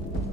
you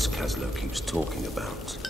What was that? One of those lords Kaslo keeps talking about.